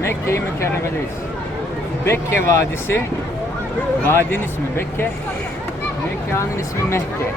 Mekke-i Mükerreme'deyiz. Bekke Vadisi, vadinin ismi Bekke, mekanın ismi Mekke.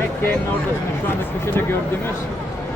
Mekke'nin ortasında şu anda köşede gördüğümüz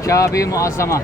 Kabe-i Muazzama.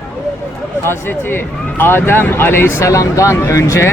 Hazreti Adem Aleyhisselam'dan önce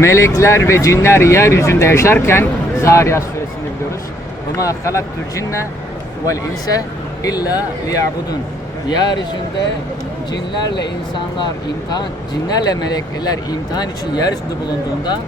melekler ve cinler yeryüzünde yaşarken Zariyat suresinde biliyoruz. وَمَا خَلَقْتُ الْجِنَّ وَالْاِنْسَ اِلَّا لِيَعْبُدُونَ Yeryüzünde cinlerle insanlar imtihan, cinlerle melekler imtihan için yeryüzünde bulunduğunda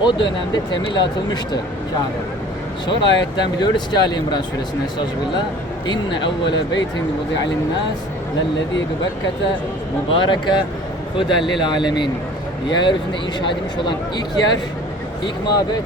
o dönemde temel atılmıştı Kabe. Sonra ayetten biliyoruz ki Ali İmran suresinde Estağfirullah İnne evvele beytin vudi'a linnâs lellezî bi Bekkete mübareke huden lil alemin Yeryüzünde inşa edilmiş olan ilk yer, ilk mabet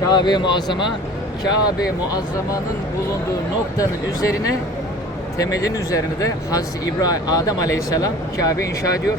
Kabe-i Muazzama Kabe-i Muazzama'nın bulunduğu noktanın üzerine temelin üzerine de Hazreti İbrahim, Adem Aleyhisselam Kabe inşa ediyor.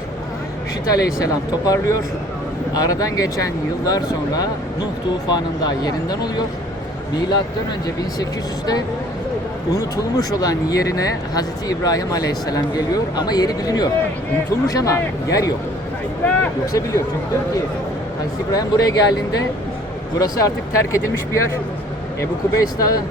Şit Aleyhisselam toparlıyor. Aradan geçen yıllar sonra Nuh tufanında yerinden oluyor. Milattan önce 1800'de unutulmuş olan yerine Hazreti İbrahim Aleyhisselam geliyor ama yeri biliniyor. Unutulmuş ama yer yok. Yoksa biliyor. Çünkü diyor ki Hazreti İbrahim buraya geldiğinde burası artık terk edilmiş bir yer. Ebu Kubeys Dağı,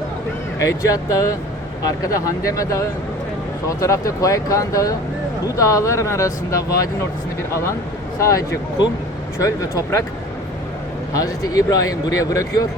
Eccat Dağı, arkada Handeme Dağı, sol tarafta Koykan Dağı. Bu dağların arasında vadinin ortasında bir alan sadece kum, çöl ve toprak. Hazreti İbrahim buraya bırakıyor.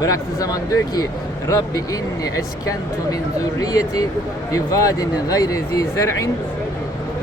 Bıraktığı zaman diyor ki Rabbi inni eskentu min zürriyeti bi vadin gayri zi zer'in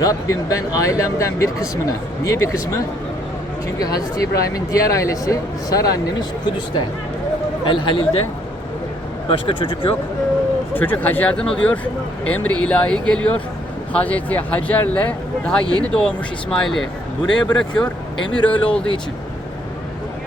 Rabbim ben ailemden bir kısmını, niye bir kısmı? Çünkü Hazreti İbrahim'in diğer ailesi Sara annemiz Kudüs'te, El Halil'de. Başka çocuk yok. Çocuk Hacer'den oluyor. Emri ilahi geliyor. Hazreti Hacer'le daha yeni doğmuş İsmail'i buraya bırakıyor. Emir öyle olduğu için.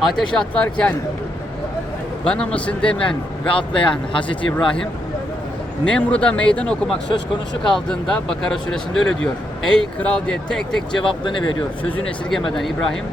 Ateş atlarken bana mısın demen ve atlayan Hazreti İbrahim Nemrud'a meydan okumak söz konusu kaldığında Bakara suresinde öyle diyor. Ey kral diye tek tek cevaplarını veriyor. Sözünü esirgemeden İbrahim.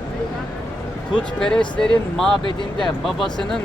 Putperestlerin mabedinde babasının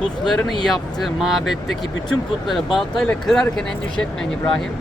putlarının yaptığı mabetteki bütün putları baltayla kırarken endişe etmeyin İbrahim.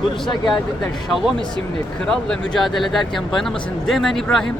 Kudüs'e geldiğinde Şalom isimli kralla mücadele ederken bana mısın demen İbrahim.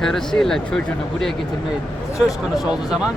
Karısıyla çocuğunu buraya getirmeye söz konusu olduğu zaman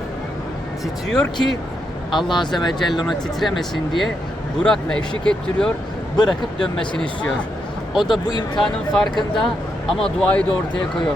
titriyor ki Allah Azze ve Celle ona titremesin diye Burak'la eşlik ettiriyor, bırakıp dönmesini istiyor. O da bu imtihanın farkında ama duayı da ortaya koyuyor.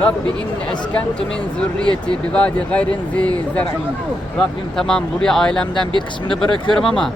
Rabbi inni eskentu min zürriyeti bi vadi gayrin zi zer'in. Rabbim tamam buraya ailemden bir kısmını bırakıyorum ama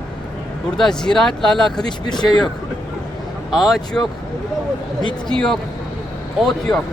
burada ziraatla alakalı hiçbir şey yok. Ağaç yok, bitki yok, ot yok.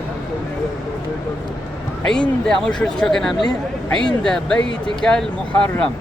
İnde ama şurası çok önemli. İnde beytikel muharram.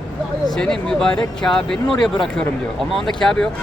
Senin mübarek Kabe'nin oraya bırakıyorum diyor. Ama onda Kabe yok.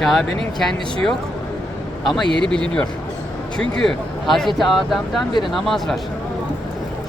Kabe'nin kendisi yok. Ama yeri biliniyor. Çünkü Hazreti Adem'den beri namaz var.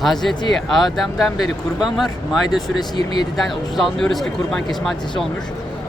Hazreti Adem'den beri kurban var. Maide suresi 27'den 30 anlıyoruz ki kurban kesme hadisi olmuş.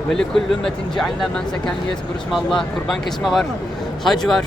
Ve likulli ümmetin cealna seken Allah. Kurban kesme var. Hac var.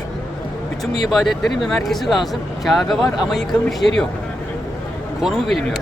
Bütün bu ibadetlerin bir merkezi lazım. Kabe var ama yıkılmış yeri yok. Konumu biliniyor.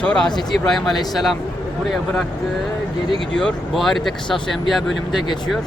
Sonra Hz. İbrahim Aleyhisselam buraya bıraktı, geri gidiyor. Buhari'de Kıssas Enbiya bölümünde geçiyor.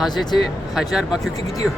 Hz. Hacer Bakük'ü gidiyor.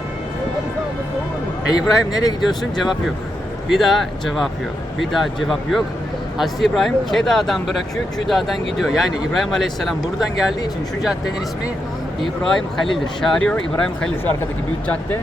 E İbrahim nereye gidiyorsun? Cevap yok. Bir daha cevap yok. Bir daha cevap yok. Hazreti İbrahim Keda'dan bırakıyor, Küda'dan gidiyor. Yani İbrahim Aleyhisselam buradan geldiği için şu caddenin ismi İbrahim Halil'dir. Şariyor İbrahim Halil şu arkadaki büyük cadde.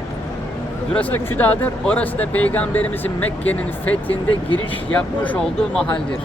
Burası da Küda'dır. Orası da Peygamberimizin Mekke'nin fethinde giriş yapmış olduğu mahaldir.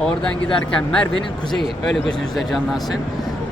Oradan giderken Merve'nin kuzeyi. Öyle gözünüzde canlansın.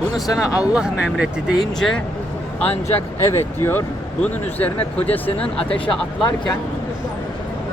Bunu sana Allah mı emretti deyince ancak evet diyor. Bunun üzerine kocasının ateşe atlarken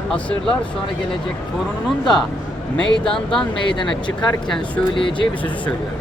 asırlar sonra gelecek torununun da meydandan meydana çıkarken söyleyeceği bir sözü söylüyor.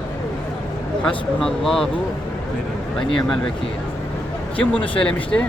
Hasbunallahu ve ni'mel vekil. Kim bunu söylemişti?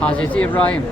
Hazreti İbrahim.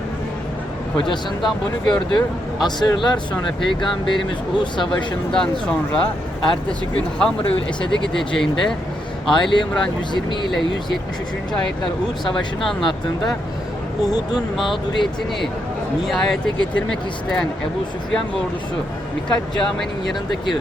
Kocasından bunu gördü. Asırlar sonra Peygamberimiz Uhud Savaşı'ndan sonra ertesi gün Hamreül Esed'e gideceğinde Aile İmran 120 ile 173. ayetler Uhud Savaşı'nı anlattığında Uhud'un mağduriyetini nihayete getirmek isteyen Ebu Süfyan ve ordusu Mikat Camii'nin yanındaki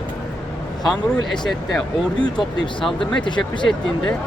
Hamrul Esed'de orduyu toplayıp saldırmaya teşebbüs ettiğinde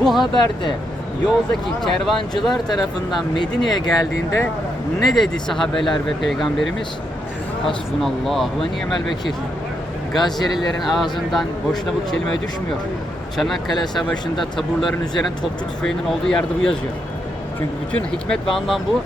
bu haberde yoldaki kervancılar tarafından Medine'ye geldiğinde ne dedi sahabeler ve peygamberimiz? Hasbunallah ve ni'mel vekil. Gazze'lilerin ağzından boşuna bu kelime düşmüyor. Çanakkale Savaşı'nda taburların üzerine topçu tüfeğinin olduğu yerde bu yazıyor. Çünkü bütün hikmet ve anlam bu.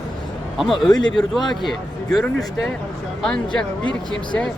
Ama öyle bir dua ki görünüşte ancak bir kimse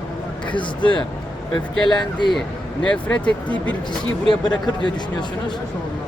kızdığı, öfkelendiği, nefret ettiği bir kişiyi buraya bırakır diye düşünüyorsunuz.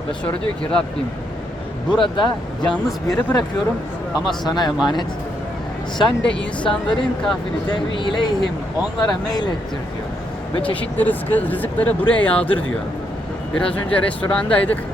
Ve sonra diyor ki Rabbim burada yalnız bir yere bırakıyorum ama sana emanet. Sen de insanların kahvini tehvi ileyhim onlara meylettir diyor. Ve çeşitli rızkı, rızıkları buraya yağdır diyor. Biraz önce restorandaydık.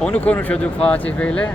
Onu konuşuyorduk Fatih Bey'le.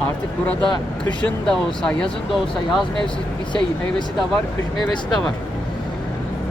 Artık burada kışın da olsa, yazın da olsa yaz mevsimi şey, meyvesi de var, kış meyvesi de var.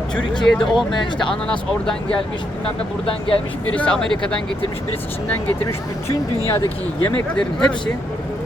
Türkiye'de olmayan işte ananas oradan gelmiş, bilmem ne buradan gelmiş, birisi Amerika'dan getirmiş, birisi Çin'den getirmiş. Bütün dünyadaki yemeklerin hepsi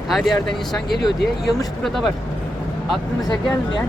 her yerden insan geliyor diye yığılmış burada var. Aklınıza gelmeyen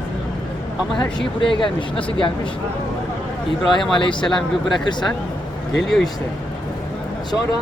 ama her şey buraya gelmiş. Nasıl gelmiş? İbrahim Aleyhisselam gibi bırakırsan geliyor işte. Sonra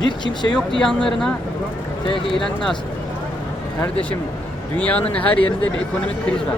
bir kimse yoktu yanlarına. Tehilen nas. Kardeşim dünyanın her yerinde bir ekonomik kriz var.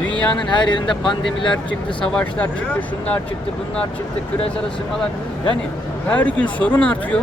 Dünyanın her yerinde pandemiler çıktı, savaşlar çıktı, şunlar çıktı, bunlar çıktı, küresel ısınmalar. Yani her gün sorun artıyor.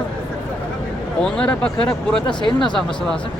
Onlara bakarak burada sayının azalması lazım.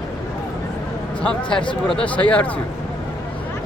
Tam tersi burada sayı artıyor.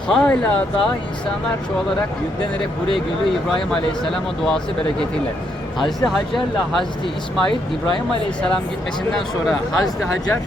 Hala daha insanlar çoğalarak yüklenerek buraya geliyor İbrahim Aleyhisselam o duası bereketiyle. Hazreti Hacer'le Hazreti İsmail İbrahim Aleyhisselam gitmesinden sonra Hazreti Hacer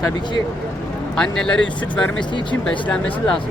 tabii ki annelerin süt vermesi için beslenmesi lazım.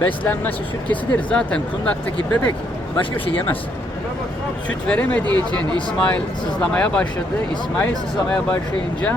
Beslenmesi süt kesilir zaten kundaktaki bebek başka bir şey yemez. Süt veremediği için İsmail sızlamaya başladı. İsmail sızlamaya başlayınca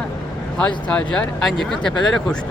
Hazreti Hacer en yakın tepelere koştu.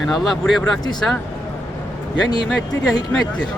Yani Allah buraya bıraktıysa ya nimettir ya hikmettir.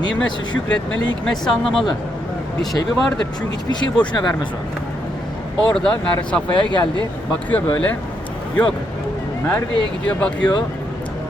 Nimetse şükretmeli, hikmetse anlamalı. Bir şey bir vardır. Çünkü hiçbir şey boşuna vermez o. Orada Mer Safa'ya geldi. Bakıyor böyle. Yok. Merve'ye gidiyor bakıyor.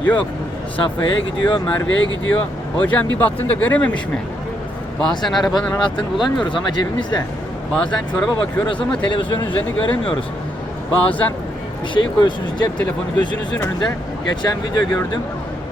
Yok. Safa'ya gidiyor, Merve'ye gidiyor. Hocam bir baktın da görememiş mi? Bazen arabanın anahtarını bulamıyoruz ama cebimizde. Bazen çoraba bakıyoruz ama televizyonun üzerine göremiyoruz. Bazen bir şeyi koyuyorsunuz cep telefonu gözünüzün önünde. Geçen video gördüm.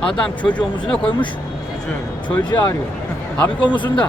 Adam çocuğu omuzuna koymuş. Çocuğu arıyor. Habib omuzunda.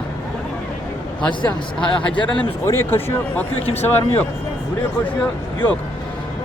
Hazreti Ha- Hacer annemiz oraya koşuyor, bakıyor kimse var mı yok. Buraya koşuyor, yok.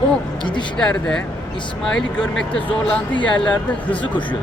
O gidişlerde İsmail'i görmekte zorlandığı yerlerde hızlı koşuyor.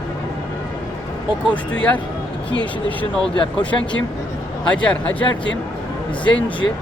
O koştuğu yer iki yeşil ışığın olduğu yer. Koşan kim? Hacer. Hacer kim? Zenci,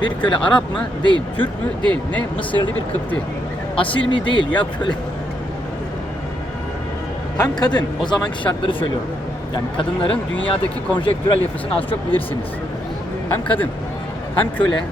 bir köle Arap mı? Değil. Türk mü? Değil. Ne? Mısırlı bir Kıpti. Asil mi? Değil. Ya köle. Hem kadın, o zamanki şartları söylüyorum. Yani kadınların dünyadaki konjektürel yapısını az çok bilirsiniz. Hem kadın, hem köle,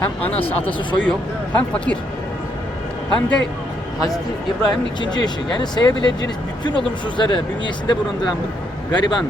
hem anası, atası soyu yok, hem fakir. Hem de Hazreti İbrahim'in ikinci eşi. Yani sayabileceğiniz bütün olumsuzları bünyesinde bulunduran bu gariban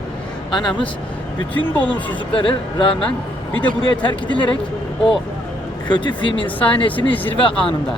anamız bütün bu olumsuzlukları rağmen bir de buraya terk edilerek o kötü filmin sahnesinin zirve anında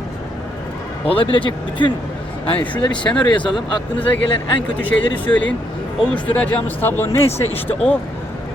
olabilecek bütün yani şurada bir senaryo yazalım. Aklınıza gelen en kötü şeyleri söyleyin. Oluşturacağımız tablo neyse işte o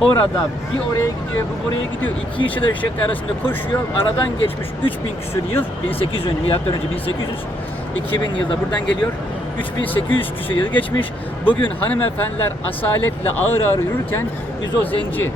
orada bir oraya gidiyor, bu buraya gidiyor. İki yeşil ışık arasında koşuyor. Aradan geçmiş 3000 küsur yıl, 1800 önce, önce 1800, 2000 yılda buradan geliyor. 3800 küsur yıl geçmiş. Bugün hanımefendiler asaletle ağır ağır yürürken biz o zenci,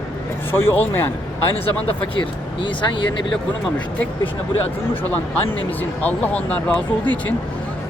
soyu olmayan, aynı zamanda fakir, insan yerine bile konulmamış, tek başına buraya atılmış olan annemizin Allah ondan razı olduğu için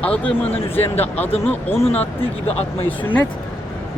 adımının üzerinde adımı onun attığı gibi atmayı sünnet,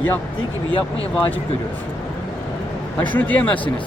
yaptığı gibi yapmayı vacip görüyoruz. Ha şunu diyemezsiniz.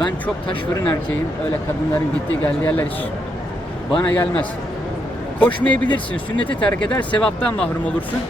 Ben çok taş fırın erkeğim. Öyle kadınların gittiği geldiği yerler hiç bana gelmez. Koşmayabilirsin. Sünneti terk eder, sevaptan mahrum olursun.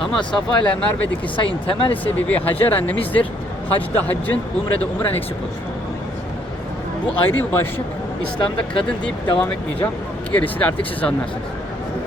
Ama Safa ile Merve'deki sayın temel sebebi Hacer annemizdir. Hacda haccın, umrede umren eksik olur. Bu ayrı bir başlık. İslam'da kadın deyip devam etmeyeceğim. Gerisini artık siz anlarsınız.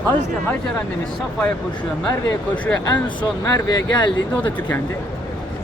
Hazreti Hacer annemiz Safa'ya koşuyor, Merve'ye koşuyor. En son Merve'ye geldiğinde o da tükendi.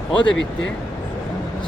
O da bitti.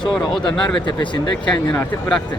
Sonra o da Merve tepesinde kendini artık bıraktı.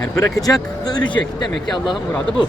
Yani bırakacak ve ölecek. Demek ki Allah'ın muradı bu.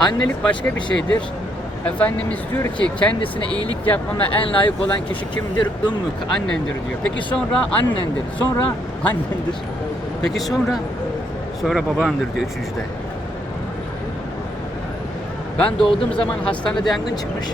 Annelik başka bir şeydir. Efendimiz diyor ki kendisine iyilik yapmama en layık olan kişi kimdir? Ümmük, annendir diyor. Peki sonra annendir. Sonra annendir. Peki sonra? Sonra babandır diyor üçüncüde. Ben doğduğum zaman hastanede yangın çıkmış.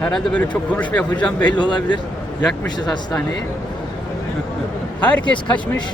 Herhalde böyle çok konuşma yapacağım belli olabilir. Yakmışız hastaneyi. Herkes kaçmış.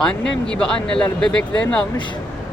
Annem gibi anneler bebeklerini almış.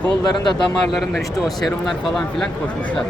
Kollarında, damarlarında işte o serumlar falan filan koşmuşlar.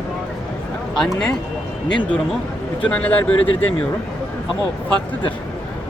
Annenin durumu, bütün anneler böyledir demiyorum. Ama o farklıdır.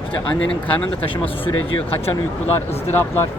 İşte annenin karnında taşıması süreci, kaçan uykular, ızdıraplar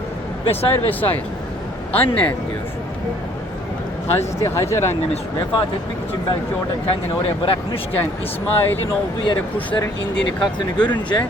vesaire vesaire. Anne diyor. Hazreti Hacer annemiz vefat etmek için belki orada kendini oraya bırakmışken İsmail'in olduğu yere kuşların indiğini kalktığını görünce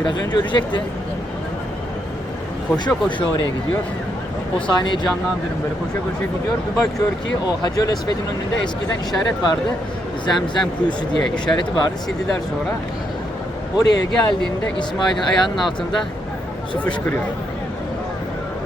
biraz önce ölecekti. Koşa koşa oraya gidiyor. O sahneyi canlandırın böyle koşa koşa gidiyor. Bir bakıyor ki o Hacı Esved'in önünde eskiden işaret vardı. Zemzem kuyusu diye işareti vardı. Sildiler sonra. Oraya geldiğinde İsmail'in ayağının altında su fışkırıyor.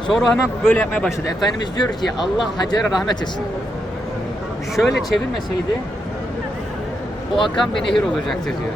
Sonra hemen böyle yapmaya başladı. Efendimiz diyor ki Allah Hacer'e rahmet etsin. Şöyle çevirmeseydi o akan bir nehir olacaktı diyor.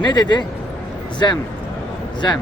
Ne dedi? Zem. Zem.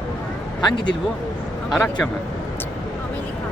Hangi dil bu? Arapça mı? Amerika.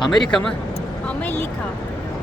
Amerika mı? Amerika.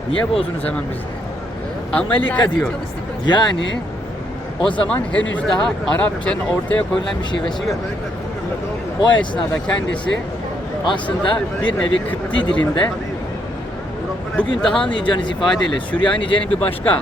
Niye bozdunuz hemen bizi? Amerika diyor. Yani o zaman henüz daha Arapçanın ortaya koyulan bir şivesi yok. O esnada kendisi aslında bir nevi Kıpti dilinde bugün daha anlayacağınız ifadeyle Süryanice'nin bir başka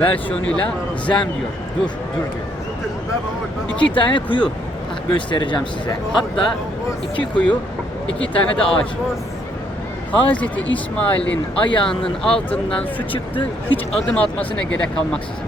versiyonuyla zem diyor. Dur, dur diyor. İki tane kuyu göstereceğim size. Hatta iki kuyu, iki tane de ağaç. Hazreti İsmail'in ayağının altından su çıktı, hiç adım atmasına gerek kalmaksızın.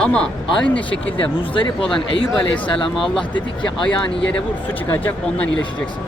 Ama aynı şekilde muzdarip olan Eyüp Aleyhisselam'a Allah dedi ki ayağını yere vur su çıkacak ondan iyileşeceksin.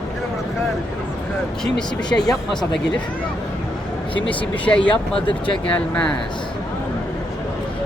Kimisi bir şey yapmasa da gelir. Kimisi bir şey yapmadıkça gelmez.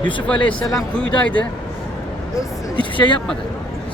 Yusuf Aleyhisselam kuyudaydı. Hiçbir şey yapmadı.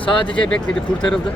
Sadece bekledi, kurtarıldı.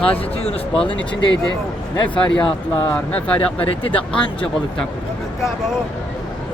Hazreti Yunus balın içindeydi. Ne feryatlar, ne feryatlar etti de anca balıktan kurtuldu.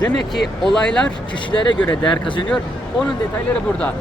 Demek ki olaylar kişilere göre değer kazanıyor. Onun detayları burada.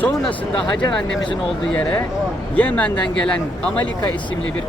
Sonrasında Hacer annemizin olduğu yere Yemen'den gelen Amalika isimli bir